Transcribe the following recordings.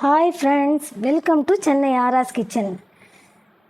Hi friends welcome to Chennai Aara's kitchen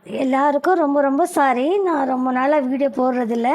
எல்லாருக்கும் ரொம்ப ரொம்ப சாரி நான் ரொம்ப நாளாக வீடியோ போடுறதில்ல.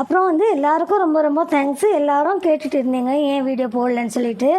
அப்புறம் வந்து எல்லாருக்கும் ரொம்ப ரொம்ப தேங்க்ஸு எல்லாரும் கேட்டுட்டு இருந்தீங்க ஏன் வீடியோ போடலன்னு சொல்லிட்டு.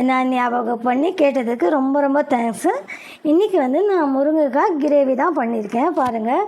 என்ன ஞாபகம் பண்ணி கேட்டதுக்கு ரொம்ப ரொம்ப தேங்க்ஸு இன்றைக்கி வந்து நான் முருங்கைக்காய் கிரேவி தான் பண்ணியிருக்கேன். பாருங்கள்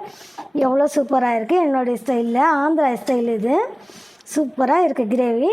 எவ்வளோ சூப்பராக இருக்குது என்னுடைய ஸ்டைலில் ஆந்திரா ஸ்டைல் இது. சூப்பராக இருக்குது கிரேவி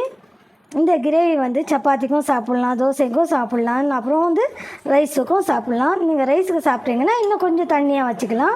இந்த கிரேவி வந்து சப்பாத்திக்கும் சாப்பிட்லாம் தோசைக்கும் சாப்பிட்லாம் அப்புறம் வந்து ரைஸுக்கும் சாப்பிட்லாம். நீங்கள் ரைஸுக்கு சாப்பிட்டீங்கன்னா இன்னும் கொஞ்சம் தண்ணியாக வச்சுக்கலாம்.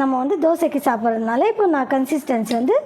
நம்ம வந்து தோசைக்கு சாப்பிட்றதுனால இப்போ நான் கன்சிஸ்டன்சி வந்து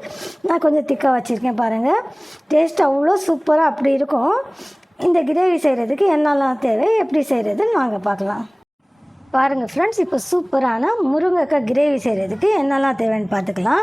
நான் கொஞ்சம் திக்காக வச்சுருக்கேன் பாருங்கள் டேஸ்ட் அவ்வளோ சூப்பராக அப்படி இருக்கும். இந்த கிரேவி செய்கிறதுக்கு என்னெல்லாம் தேவை எப்படி செய்கிறதுன்னு வாங்க பார்க்கலாம். பாருங்கள் ஃப்ரெண்ட்ஸ் இப்போ சூப்பரான முருங்கைக்காய் கிரேவி செய்கிறதுக்கு என்னெல்லாம் தேவைன்னு பார்த்துக்கலாம்.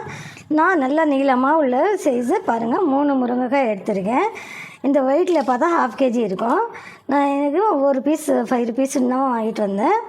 நான் நல்லா நீளமாக உள்ள சைஸு பாருங்கள் மூணு முருங்கைக்காய் எடுத்திருக்கேன். இந்த ஒயிட்டில் பார்த்தா ஹாஃப் கேஜி இருக்கும். நான் எனக்கு ஒரு பீஸ் ஃபைவ் ருபீஸ் இன்னமும் வாங்கிட்டு வந்தேன்.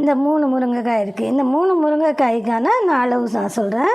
இந்த மூணு முருங்கைக்காய் இருக்குது இந்த மூணு முருங்கைக்காய்க்கான நான் அளவு நான் சொல்கிறேன்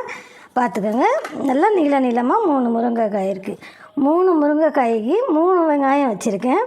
பார்த்துக்கோங்க. நல்லா நீள நீளமாக மூணு முருங்கைக்காய் இருக்குது மூணு முருங்கைக்காய்க்கு மூணு வெங்காயம் வச்சுருக்கேன்.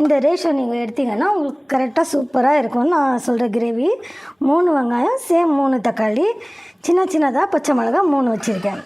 இந்த ரேஷோ நீங்கள் எடுத்தீங்கன்னா உங்களுக்கு கரெக்டாக சூப்பராக இருக்கும்னு நான் சொல்கிற கிரேவி மூணு வெங்காயம் சேம் மூணு தக்காளி. சின்ன சின்னதாக பச்சை மிளகா மூணு வச்சுருக்கேன்.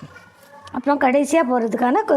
அப்புறம் கடைசியாக போடுறதுக்கான கொ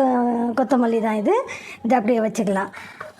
கொத்தமல்லி தான் இது. இதை அப்படியே வச்சுக்கலாம்.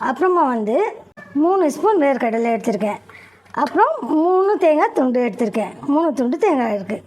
அப்புறமா வந்து மூணு ஸ்பூன் வேர்க்கடலை எடுத்திருக்கேன். அப்புறம் மூணு தேங்காய் துண்டு எடுத்திருக்கேன். மூணு துண்டு தேங்காய் இருக்குது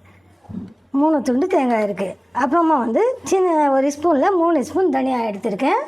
மூணு துண்டு தேங்காய் இருக்குது அப்புறமா வந்து சின்ன ஒரு ஸ்பூனில் மூணு ஸ்பூன் தனியாக எடுத்திருக்கேன்.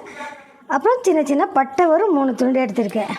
அப்புறம் சின்ன சின்ன பட்டை ஒரு மூணு துண்டு எடுத்திருக்கேன்.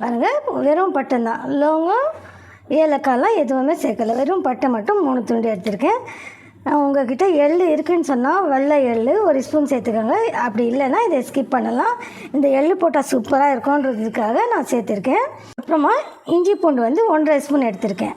பாருங்கள் வெறும் பட்டை தான். லோங்கம் ஏலக்காய்லாம் எதுவுமே சேர்க்கல. வெறும் பட்டை மட்டும் மூணு துண்டு எடுத்திருக்கேன். உங்ககிட்ட எள் இருக்குன்னு சொன்னால் வெள்ளை எள் ஒரு ஸ்பூன் சேர்த்துக்கோங்க. அப்படி இல்லைன்னா இதை ஸ்கிப் பண்ணலாம். இந்த எள் போட்டால் சூப்பராக இருக்கும்ன்றதுக்காக நான் சேர்த்துருக்கேன். அப்புறமா இஞ்சி பூண்டு வந்து ஒன்றரை ஸ்பூன் எடுத்திருக்கேன்.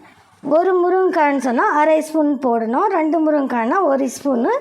ஒரு முருங்கைக்காய்னு சொன்னால் அரை ஸ்பூன் போடணும். ரெண்டு முருங்கைக்காய்னா ஒரு ஸ்பூனு.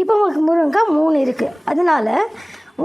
இப்போ உங்களுக்கு முருங்கைக்காய் மூணு இருக்குது அதனால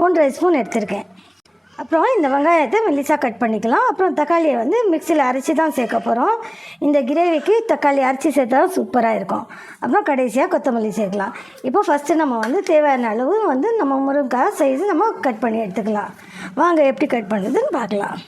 ஒன்றரை ஸ்பூன் எடுத்திருக்கேன். அப்புறம் இந்த வெங்காயத்தை மெல்லிசாக கட் பண்ணிக்கலாம். அப்புறம் தக்காளியை வந்து மிக்சியில் அரைச்சி தான் சேர்க்க போகிறோம் இந்த கிரேவிக்கு தக்காளி அரைச்சி சேர்த்தா சூப்பராக இருக்கும். அப்புறம் கடைசியாக கொத்தமல்லி சேர்க்கலாம். இப்போ ஃபஸ்ட்டு நம்ம வந்து தேவையான அளவு வந்து நம்ம முருங்கைக்காய் சைஸு நம்ம கட் பண்ணி எடுத்துக்கலாம். வாங்க எப்படி கட் பண்ணுறதுன்னு பார்க்கலாம்.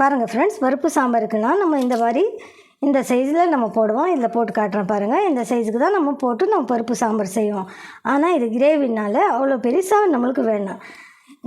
பாருங்கள் ஃப்ரெண்ட்ஸ் பருப்பு சாம்பாருக்குன்னா நம்ம இந்த மாதிரி இந்த சைஸில் நம்ம போடுவோம். இதில் போட்டு காட்டுறோம் பாருங்கள் இந்த சைஸுக்கு தான் நம்ம போட்டு நம்ம பருப்பு சாம்பார் செய்வோம். ஆனால் இது கிரேவினால் அவ்வளோ பெருசாக நம்மளுக்கு வேணும்.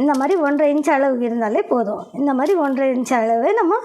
இந்த மாதிரி ஒன்றரை இன்ச் அளவுக்கு இருந்தாலே போதும். இந்த மாதிரி ஒன்றரை இன்ச் அளவு நம்ம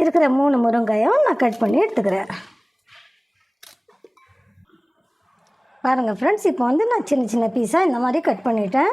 இருக்கிற மூணு முருங்காயும் நான் கட் பண்ணி எடுத்துக்கிறேன். பாருங்கள் ஃப்ரெண்ட்ஸ் இப்போ வந்து நான் சின்ன சின்ன பீஸாக இந்த மாதிரி கட் பண்ணிட்டேன்.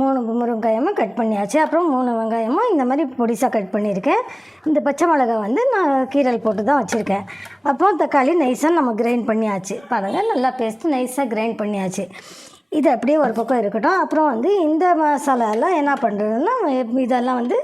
மூணு முருங்காயமும் கட் பண்ணியாச்சு. அப்புறம் மூணு வெங்காயமும் இந்த மாதிரி பொடிசாக கட் பண்ணியிருக்கேன். இந்த பச்சை மிளகா வந்து நான் கீரல் போட்டு தான் வச்சுருக்கேன். அப்புறம் தக்காளி நைஸாக நம்ம கிரைண்ட் பண்ணியாச்சு. பாருங்கள் நல்லா பேஸ்ட்டு நைஸாக கிரைண்ட் பண்ணியாச்சு. இது அப்படியே ஒரு பக்கம் இருக்கட்டும். அப்புறம் வந்து இந்த மசாலாலாம் என்ன பண்ணுறதுன்னா இதெல்லாம் வந்து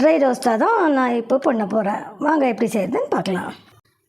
ட்ரை ரோஸ்ட்டாக தான் நான் இப்போ பண்ண போகிறேன் வாங்க எப்படி செய்கிறதுன்னு பார்க்கலாம்.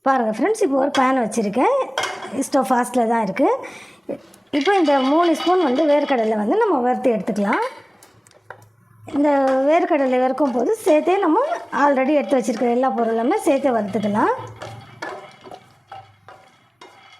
பாருங்கள் ஃப்ரெண்ட்ஸ் இப்போ ஒரு பேன் வச்சுருக்கேன். ஸ்டவ் ஃபாஸ்ட்டில் தான் இருக்குது இப்போ இந்த மூணு ஸ்பூன் வந்து வேர்க்கடலை வந்து நம்ம வறுத்து எடுத்துக்கலாம். இந்த வேர்க்கடலை வறுக்கும் போது சேர்த்தே நம்ம ஆல்ரெடி எடுத்து வச்சுருக்கிற எல்லா பொருளுமே சேர்த்தே வறுத்துக்கலாம்.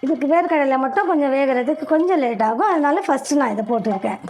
இதுக்கு வேர்க்கடலை மட்டும் கொஞ்சம் வேகிறதுக்கு கொஞ்சம் லேட் ஆகும். அதனால் ஃபஸ்ட்டு நான் இதை போட்டிருக்கேன்.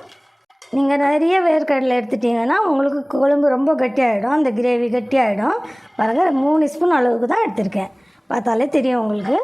நீங்கள் நிறைய வேர்க்கடலை எடுத்துட்டிங்கன்னா உங்களுக்கு குழம்பு ரொம்ப கட்டியாகிடும் அந்த கிரேவி கட்டியாகிடும் பாருங்கள் மூணு ஸ்பூன் அளவுக்கு தான் எடுத்திருக்கேன். பார்த்தாலே தெரியும் உங்களுக்கு.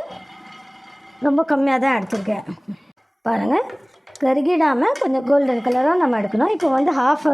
ரொம்ப கம்மியாக தான் எடுத்திருக்கேன். பாருங்கள் கருகிடாமல் கொஞ்சம் கோல்டன் கலராக நம்ம எடுக்கணும். இப்போ வந்து ஹாஃப்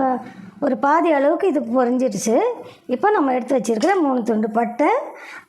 ஒரு பாதி அளவுக்கு இது பொறிஞ்சிடுச்சு இப்போ நம்ம எடுத்து வச்சுருக்கிற மூணு துண்டு பட்டை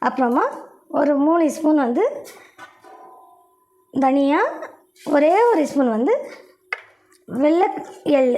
அப்புறமா ஒரு மூணு ஸ்பூன் வந்து தனியா ஒரே ஒரு ஸ்பூன் வந்து வெள்ளை எள்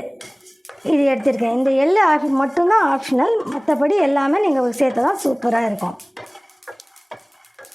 இது எடுத்திருக்கேன். இந்த எள் ஆப் மட்டும்தான் ஆப்ஷனல் மற்றபடி எல்லாமே நீங்கள் சேர்த்து தான் சூப்பராக இருக்கும்.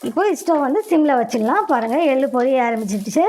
இப்போ ஸ்டவ் வந்து சிம்மில் வச்சிடலாம். பாருங்கள் எள்ளு பொரிய ஆரம்பிச்சிடுச்சு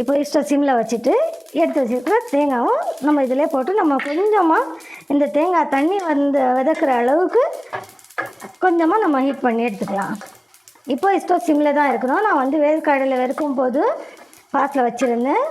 இப்போ ஸ்டவ் சிம்மில் வச்சுட்டு எடுத்து வச்சுருக்கிற தேங்காயும் நம்ம இதிலே போட்டு நம்ம கொஞ்சமாக இந்த தேங்காய் தண்ணி வந்து விதக்கிற அளவுக்கு கொஞ்சமாக நம்ம ஹீட் பண்ணி எடுத்துக்கலாம். இப்போ ஸ்டவ் சிம்மில் தான் இருக்கணும். நான் வந்து வேர்க்கடலை வெறுக்கும் போது பாத்தில் வச்சுருந்தேன்.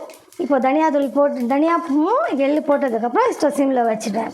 இப்போ தனியாத்தூள் போட்டு தனியாப்பும் எள்ளு போட்டதுக்கப்புறம் ஸ்டவ் சிம்மில் வச்சுட்டேன்.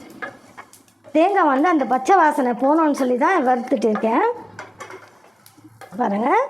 தேங்காய் வந்து அந்த பச்சை வாசனை போகணுன்னு சொல்லி தான் வறுத்துட்டு இருக்கேன். பாருங்கள்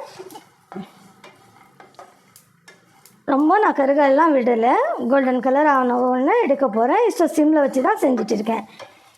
ரொம்ப நான் கருகெல்லாம் விடலை. கோல்டன் கலர் ஆன ஒன்று எடுக்க போகிறேன் ஸ்டவ் சிம்மில் வச்சு தான் செஞ்சுட்டு இருக்கேன்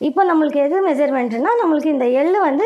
இப்போ நம்மளுக்கு எது மெஷர்மெண்ட்டுனா நம்மளுக்கு இந்த எள்ளு வந்து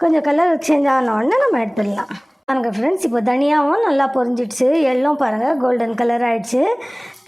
கொஞ்சம் கலர் சேஞ்ச் ஆன உடனே நம்ம எடுத்துடலாம். பாருங்கள் ஃப்ரெண்ட்ஸ் இப்போ தனியாகவும் நல்லா பொரிஞ்சிடுச்சு. எள்ளும் பாருங்கள் கோல்டன் கலர் ஆகிடுச்சு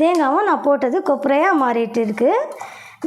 தேங்காவும் நான் போட்டது கொப்பரையாக மாறிட்டு இருக்குது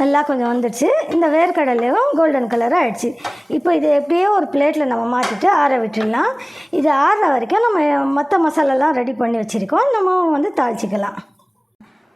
நல்லா கொஞ்சம் வந்துடுச்சு இந்த வேர்க்கடலையும் கோல்டன் கலராக ஆயிடுச்சு. இப்போ இது எப்படியோ ஒரு பிளேட்டில் நம்ம மாற்றிட்டு ஆற விட்டுடலாம். இது ஆறுற வரைக்கும் நம்ம மற்ற மசாலாலாம் ரெடி பண்ணி வச்சுருக்கோம். நம்ம வந்து தாளிச்சிக்கலாம்.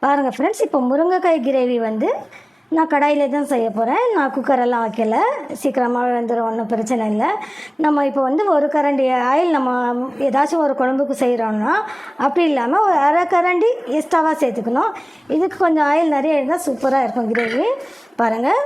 பாருங்கள் ஃப்ரெண்ட்ஸ் இப்போ முருங்கைக்காய் கிரேவி வந்து நான் கடாயில் தான் செய்ய போகிறேன் நான் குக்கரெல்லாம் வைக்கல. சீக்கிரமாக வந்துடும் ஒன்றும் பிரச்சனை இல்லை. நம்ம இப்போ வந்து ஒரு கரண்டி ஆயில் நம்ம ஏதாச்சும் ஒரு குழம்புக்கு செய்கிறோன்னா அப்படி இல்லாமல் ஒரு அரை கரண்டி எக்ஸ்ட்ராவாக சேர்த்துக்கணும். இதுக்கு கொஞ்சம் ஆயில் நிறைய இருந்தால் சூப்பராக இருக்கும் கிரேவி. பாருங்கள்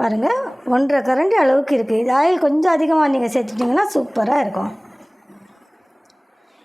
பாருங்கள் ஒன்றரை கரண்டி அளவுக்கு இருக்குது இது ஆயில் கொஞ்சம் அதிகமாக நீங்கள் சேர்த்துட்டிங்கன்னா சூப்பராக இருக்கும்.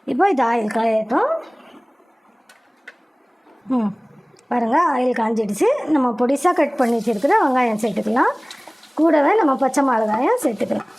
இப்போ இது ஆயில் காயட்டும் ம். பாருங்கள் ஆயில் காஞ்சிடுச்சு. நம்ம பொடிசாக கட் பண்ணி வச்சுருக்கிற வெங்காயம் சேர்த்துக்கலாம். கூடவே நம்ம பச்சை மிளகாயும் சேர்த்துக்கலாம்.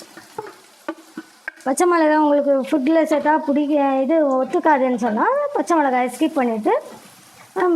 பச்சை மிளகாய் உங்களுக்கு ஃபுட்டில் சேர்த்தா பிடிக்க இது ஒத்துக்காதுன்னு சொன்னால் பச்சை மிளகாயை ஸ்கிப் பண்ணிவிட்டு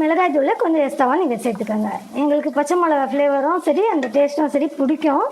மிளகாய் தூளை கொஞ்சம் எக்ஸ்ட்ராவாக நீங்கள் சேர்த்துக்கோங்க. எங்களுக்கு பச்சை மிளகாய் ஃப்ளேவரும் சரி அந்த டேஸ்ட்டும் சரி பிடிக்கும்.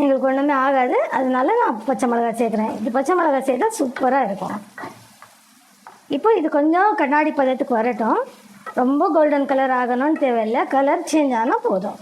எங்களுக்கு ஒன்றுமே ஆகாது. அதனால நான் பச்சை மிளகாய் சேர்க்குறேன். இது பச்சை மிளகாய் சேர்த்தா சூப்பராக இருக்கும். இப்போ இது கொஞ்சம் கண்ணாடி பதத்துக்கு வரட்டும். ரொம்ப கோல்டன் கலர் ஆகணும்னு தேவையில்லை. கலர் சேஞ்ச் ஆனால் போதும்.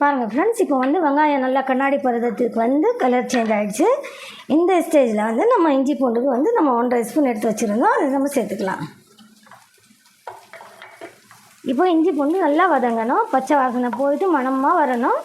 பாருங்கள் ஃப்ரெண்ட்ஸ் இப்போ வந்து வெங்காயம் நல்லா கண்ணாடி பதத்துக்கு வந்து கலர் சேஞ்ச் ஆகிடுச்சு இந்த ஸ்டேஜில் வந்து நம்ம இஞ்சி பூண்டுக்கு வந்து நம்ம ஒன்றரை ஸ்பூன் எடுத்து வச்சுருந்தோம். அதை நம்ம சேர்த்துக்கலாம். இப்போ இஞ்சி பூண்டு நல்லா வதங்கணும். பச்சை வாசனை போயிட்டு மணமாக வரணும்.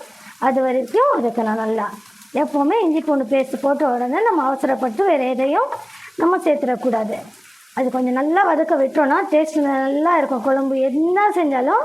அது வரைக்கும் வதக்கணும் நல்லா. எப்போவுமே இஞ்சி பூண்டு பேஸ்ட் போட்ட உடனே நம்ம அவசரப்பட்டு வேறு எதையும் நம்ம சேர்த்துடக்கூடாது. அது கொஞ்சம் நல்லா வதக்க விட்டோன்னா டேஸ்ட் நல்லா இருக்கும். குழம்பு என்ன செஞ்சாலும்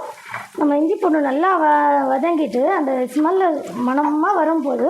நம்ம இஞ்சி பூண்டு நல்லா வ வதங்கிட்டு அந்த ஸ்மெல்லு மணமாக வரும்போது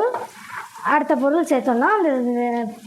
அடுத்த பொருள் சேர்த்தோம்னா அந்த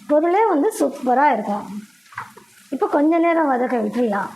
பொருளே வந்து சூப்பராக இருக்கும். இப்போ கொஞ்ச நேரம் வதக்க விட்டுடலாம்.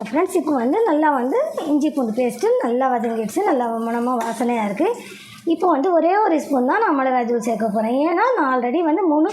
ஃப்ரெண்ட்ஸ் இப்போ வந்து நல்லா வந்து இஞ்சி பூண்டு பேஸ்ட்டு நல்லா வதங்கிடுச்சு. நல்லா மணமாக வாசனையாக இருக்குது இப்போ வந்து ஒரே ஒரு ஸ்பூன் தான் நான் மிளகாய் தூள் சேர்க்க போகிறேன் ஏன்னா நான் ஆல்ரெடி வந்து மூணு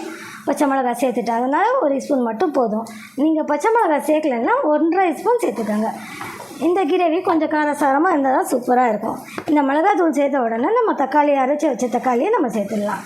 பச்சை மிளகா சேர்த்துட்டேன் அதனால் ஒரு ஸ்பூன் மட்டும் போதும். நீங்கள் பச்சை மிளகா சேர்க்கலன்னா ஒன்றரை ஸ்பூன் சேர்த்துக்கோங்க. இந்த கிரேவி கொஞ்சம் காரசாரமாக இருந்தால் தான் சூப்பராக இருக்கும். இந்த மிளகாத்தூள் சேர்த்த உடனே நம்ம தக்காளி அரைச்சி வச்ச தக்காளியை நம்ம சேர்த்துடலாம்.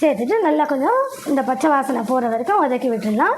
சேர்த்துட்டு நல்லா கொஞ்சம் இந்த பச்சை வாசனை போகிற வரைக்கும் உதக்கி விட்டுடலாம்.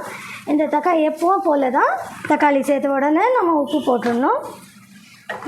இந்த தக்காளி எப்போவும் போல தான் தக்காளி சேர்த்த உடனே நம்ம உப்பு போட்டுடணும்.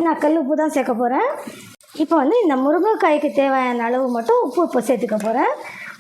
நான் கல் உப்பு தான் சேர்க்க போகிறேன் இப்போ வந்து இந்த முருங்கைக்காய்க்கு தேவையான அளவு மட்டும் உப்பு இப்போ சேர்த்துக்க போகிறேன்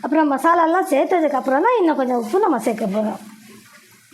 அப்புறம் மசாலாலாம் சேர்த்ததுக்கப்புறம் தான் இன்னும் கொஞ்சம் உப்பு நம்ம சேர்க்க போகிறோம்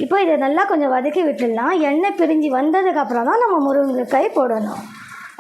இப்போ இதை நல்லா கொஞ்சம் வதக்கி விட்டுடலாம். எண்ணெய் பிரிஞ்சு வந்ததுக்கப்புறம் தான் நம்ம முருங்கைக்காய் போடணும்.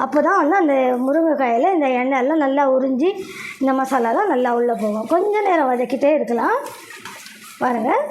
அப்போ தான் வந்து அந்த முருங்கைக்காயில் இந்த எண்ணெய் எல்லாம் நல்லா உறிஞ்சி இந்த மசாலாலாம் நல்லா உள்ளே போகும். கொஞ்சம் நேரம் வதக்கிட்டே இருக்கலாம். பாருங்கள்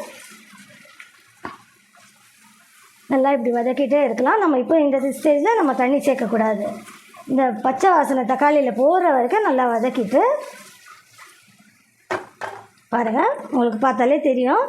நல்லா இப்படி வதக்கிட்டே இருக்கலாம். நம்ம இப்போ இந்த ஸ்டேஜில் நம்ம தண்ணி சேர்க்கக்கூடாது. இந்த பச்சை வாசனை தக்காளியில் போடுற வரைக்கும் நல்லா வதக்கிட்டு பாருங்கள் உங்களுக்கு பார்த்தாலே தெரியும்.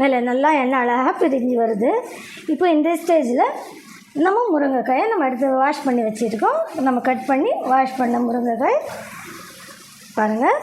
மேலே நல்லா எண்ணெய் அழகாக பிரிஞ்சு வருது. இப்போ இந்த ஸ்டேஜில் நம்ம முருங்கைக்காயை நம்ம எடுத்து வாஷ் பண்ணி வச்சுருக்கோம். நம்ம கட் பண்ணி வாஷ் பண்ண முருங்கைக்காய் பாருங்கள்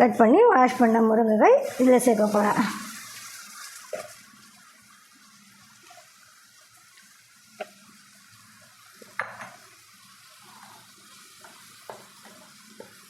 கட் பண்ணி வாஷ் பண்ண முருங்கைக்காய் இதில் சேர்க்க போகிறேன்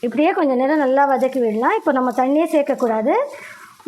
இப்படியே கொஞ்சம் நேரம் நல்லா வதக்கி விடலாம். இப்போ நம்ம தண்ணியே சேர்க்கக்கூடாது.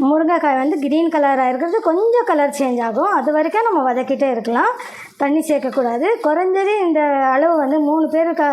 முருங்கைக்காய் வந்து க்ரீன் கலராக இருக்கிறது கொஞ்சம் கலர் சேஞ்ச் ஆகும். அது வரைக்கும் நம்ம வதக்கிட்டே இருக்கலாம். தண்ணி சேர்க்கக்கூடாது. குறைஞ்சது இந்த அளவு வந்து மூணு பேர் க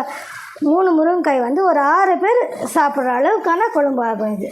மூணு முருங்கைக்காய் வந்து ஒரு ஆறு பேர் சாப்பிட்ற அளவுக்கான குழம்பு ஆகும் இது.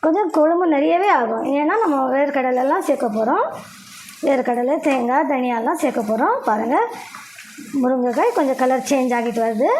கொஞ்சம் குழம்பு நிறையவே ஆகும். ஏன்னா நம்ம வேர்க்கடலெல்லாம் சேர்க்க போகிறோம் வேர்க்கடலை தேங்காய் தனியாலாம் சேர்க்க போகிறோம் பாருங்கள் முருங்கைக்காய் கொஞ்சம் கலர் சேஞ்ச் ஆகிட்டு வருது.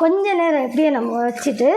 கொஞ்ச நேரம் இப்படியே நம்ம வச்சுட்டு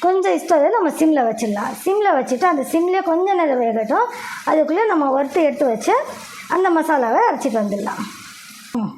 கொஞ்சம் இஷ்டம் நம்ம சிம்மில் வச்சிடலாம். சிம்மில் வச்சுட்டு அந்த சிம்லேயே கொஞ்சம் நேரம் வேகட்டும். அதுக்குள்ளே நம்ம வறுத்து எடுத்து வச்சு அந்த மசாலாவை அரைச்சிட்டு வந்துடலாம். ம்.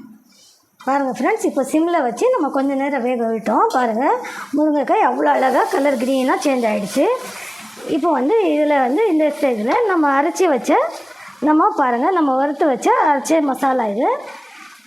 பாருங்கள் ஃப்ரெண்ட்ஸ் இப்போ சிம்மில் வச்சு நம்ம கொஞ்சம் நேரம் வேக விட்டோம். பாருங்கள் முருங்கைக்காய் அவ்வளோ அழகாக கலர் க்ரீனாக சேஞ்ச் ஆகிடுச்சு இப்போ வந்து இதில் வந்து இந்த ஸ்டேஜில் நம்ம அரைச்சி வச்ச நம்ம பாருங்கள் நம்ம வறுத்து வச்ச அரைச்ச மசாலா இது.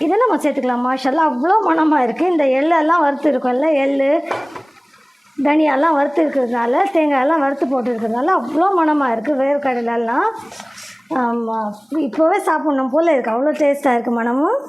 இதை நம்ம சேர்த்துக்கலாம்? மாஷெல்லாம் அவ்வளோ மணமாக இருக்குது இந்த எள்ளெல்லாம் வறுத்து இருக்கும்ல எள்ளு தனியாலாம் வறுத்து இருக்கிறதுனால தேங்காயெல்லாம் வறுத்து போட்டு இருக்கிறதுனால அவ்வளோ மணமாக இருக்குது வேர்க்கடலெல்லாம் ஆமாம் இப்போவே சாப்பிட்ணும் போல் இருக்குது அவ்வளோ டேஸ்ட்டாக இருக்குது மனமும்.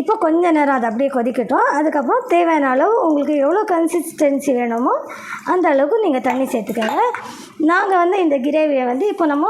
இப்போ கொஞ்ச நேரம் அது அப்படியே கொதிக்கட்டும். அதுக்கப்புறம் தேவையான அளவு உங்களுக்கு எவ்வளோ கன்சிஸ்டன்சி வேணுமோ அந்த அளவுக்கு நீங்கள் தண்ணி சேர்த்துக்கங்க. நாங்கள் வந்து இந்த கிரேவியை வந்து இப்போ நம்ம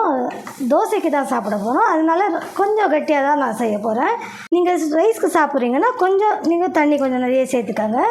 தோசைக்கு தான் சாப்பிட போகிறோம் அதனால கொஞ்சம் கட்டியாக தான் நான் செய்ய போகிறேன் நீங்கள் ரைஸ்க்கு சாப்பிட்றீங்கன்னா கொஞ்சம் நீங்கள் தண்ணி கொஞ்சம் நிறைய சேர்த்துக்கோங்க.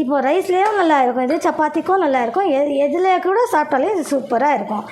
இப்போ ரைஸ்லேயும் நல்லா இருக்கும் இது சப்பாத்திக்கும் நல்லா இருக்கும். எது எதில் கூட சாப்பிட்டாலே இது சூப்பராக இருக்கும்.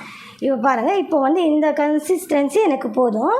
இப்போ பாருங்கள் இப்போ வந்து இந்த கன்சிஸ்டன்சி எனக்கு போதும்.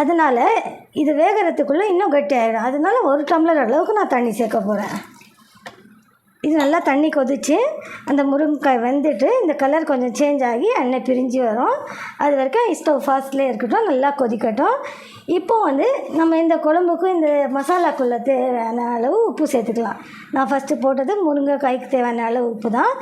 அதனால் இது வேகிறதுக்குள்ளே இன்னும் கட்டி ஆகிடும் அதனால ஒரு டம்ளர் அளவுக்கு நான் தண்ணி சேர்க்க போகிறேன் இது நல்லா தண்ணி கொதிச்சு அந்த முருங்கைக்காய் வெந்துட்டு இந்த கலர் கொஞ்சம் சேஞ்ச் ஆகி எண்ணெய் பிரிஞ்சு வரும். அது வரைக்கும் ஸ்டவ் ஃபாஸ்ட்லேயே இருக்கட்டும் நல்லா கொதிக்கட்டும். இப்போ வந்து நம்ம இந்த குழம்புக்கும் இந்த மசாலாக்குள்ளே தேவையான அளவு உப்பு சேர்த்துக்கலாம். நான் ஃபஸ்ட்டு போட்டது முருங்கைக்காய்க்கு தேவையான அளவு உப்பு தான்.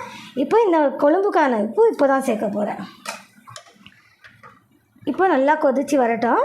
இப்போ இந்த குழம்புக்கான உப்பு இப்போ தான் சேர்க்க போகிறேன் இப்போ நல்லா கொதிச்சு வரட்டும்.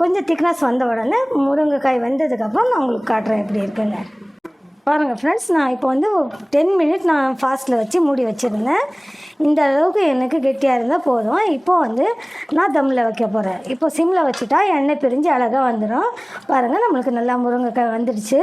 கொஞ்சம் திக்னஸ் வந்த உடனே முருங்கைக்காய் வெந்ததுக்கப்புறம் நான் உங்களுக்கு காட்டுறேன் எப்படி இருக்குன்னு. பாருங்கள் ஃப்ரெண்ட்ஸ் நான் இப்போ வந்து டென் மினிட் நான் ஃபாஸ்ட்டில் வச்சு மூடி வச்சுருந்தேன். இந்த அளவுக்கு எனக்கு கெட்டியாக இருந்தால் போதும். இப்போ வந்து நான் தம்மில் வைக்க போகிறேன் இப்போ சிம்மில் வச்சுட்டா எண்ணெய் பிரிஞ்சு அழகாக வந்துடும் பாருங்கள் நம்மளுக்கு நல்லா முருங்கைக்காய் வந்துடுச்சு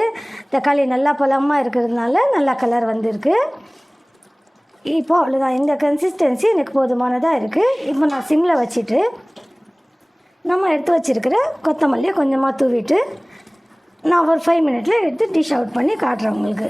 தக்காளி நல்லா பழமாக இருக்கிறதுனால நல்லா கலர் வந்திருக்கு. இப்போ அவ்வளோதான் இந்த கன்சிஸ்டன்சி எனக்கு போதுமானதாக இருக்குது இப்போ நான் சிம்மில் வச்சுட்டு நம்ம எடுத்து வச்சுருக்கிற கொத்தமல்லியை கொஞ்சமாக தூவிட்டு நான் ஒரு ஃபைவ் மினிட்ல எடுத்து டிஷ் அவுட் பண்ணி காட்டுறேன் உங்களுக்கு.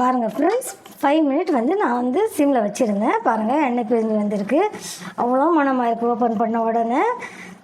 பாருங்கள் ஃப்ரெண்ட்ஸ் ஃபைவ் மினிட் வந்து நான் வந்து சிம்மில் வச்சுருந்தேன். பாருங்கள் எண்ணெய் பிரிஞ்சு வந்திருக்கு. அவ்வளோ மனமாக இருக்குது ஓப்பன் பண்ண உடனே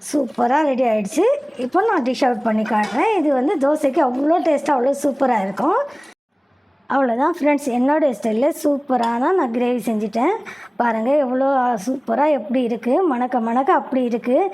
சூப்பராக ரெடி ஆகிடுச்சு இப்போ நான் டிஷ் அவுட் பண்ணி காட்டுறேன். இது வந்து தோசைக்கு அவ்வளோ டேஸ்ட்டாக அவ்வளோ சூப்பராக இருக்கும். அவ்வளோதான் ஃப்ரெண்ட்ஸ் என்னோட ஸ்டைலில் சூப்பரான நான் கிரேவி செஞ்சுட்டேன். பாருங்கள் எவ்வளோ சூப்பராக எப்படி இருக்குது மணக்க மணக்க அப்படி இருக்குது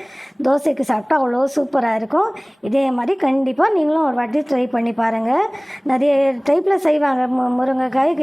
தோசைக்கு சாப்பிட்டா அவ்வளோ சூப்பராக இருக்கும். இதே மாதிரி கண்டிப்பாக நீங்களும் ஒரு வாட்டி ட்ரை பண்ணி பாருங்கள் நிறைய டைப்பில் செய்வாங்க. மு முருங்கைக்காய்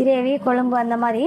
கிரேவி குழம்பு அந்த மாதிரி.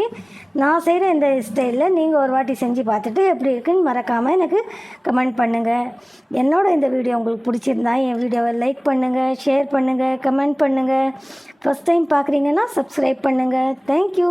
நான் செய்கிற இந்த ஸ்டைலில் நீங்கள் ஒரு வாட்டி செஞ்சு பார்த்துட்டு எப்படி இருக்குன்னு மறக்காமல் எனக்கு கமெண்ட் பண்ணுங்கள் என்னோட இந்த வீடியோ உங்களுக்கு பிடிச்சிருந்தா என் வீடியோவை லைக் பண்ணுங்கள் ஷேர் பண்ணுங்கள் கமெண்ட் பண்ணுங்கள் ஃபஸ்ட் டைம் பார்க்குறீங்கன்னா சப்ஸ்கிரைப் பண்ணுங்கள் தேங்க்யூ